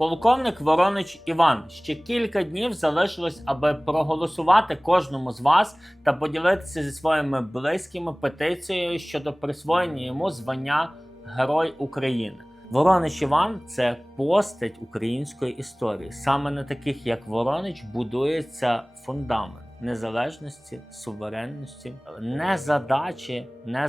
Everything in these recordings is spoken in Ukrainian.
Полковник Воронич Іван. Ще кілька днів залишилось, аби проголосувати кожному з вас та поділитися зі своїми близькими петицією щодо присвоєння йому звання Герой України. Воронич Іван це постать української історії. Саме на таких, як Воронич, будується фундамент незалежності, суверенності, не за дачі, не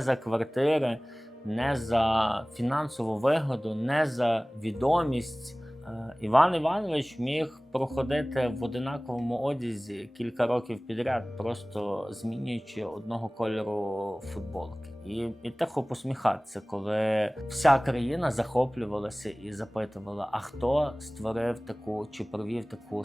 за квартири, не за фінансову вигоду, не за відомість. Е, Іван Іванович міг проходити в одинаковому одязі кілька років підряд, просто змінюючи одного кольору футболки. І, і тихо посміхатися, коли вся країна захоплювалася і запитувала, а хто створив таку чи провів таку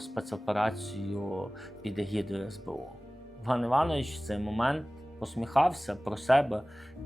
спецоперацію під егідою СБУ. Іван Іванович в цей момент посміхався про себе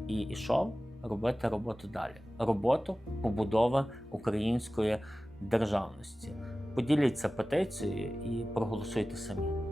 і йшов робити роботу далі. Роботу побудови української державності. Поділіться петицією і проголосуйте самі.